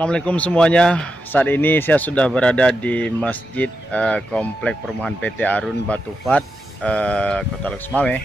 Assalamualaikum semuanya. Saat ini saya sudah berada di Masjid uh, Komplek Perumahan PT Arun Batufat, uh, Kota Loksmawe.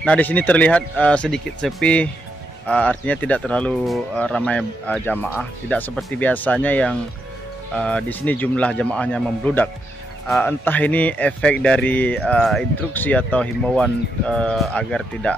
Nah, di sini terlihat uh, sedikit sepi, uh, artinya tidak terlalu uh, ramai uh, jamaah, tidak seperti biasanya yang uh, di sini jumlah jamaahnya membludak. Uh, entah ini efek dari uh, instruksi atau himbauan uh, agar tidak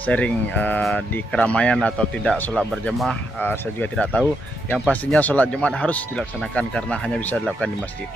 sering uh, di keramaian atau tidak sholat berjemaah uh, saya juga tidak tahu. Yang pastinya sholat jumat harus dilaksanakan karena hanya bisa dilakukan di masjid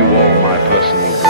you all my personal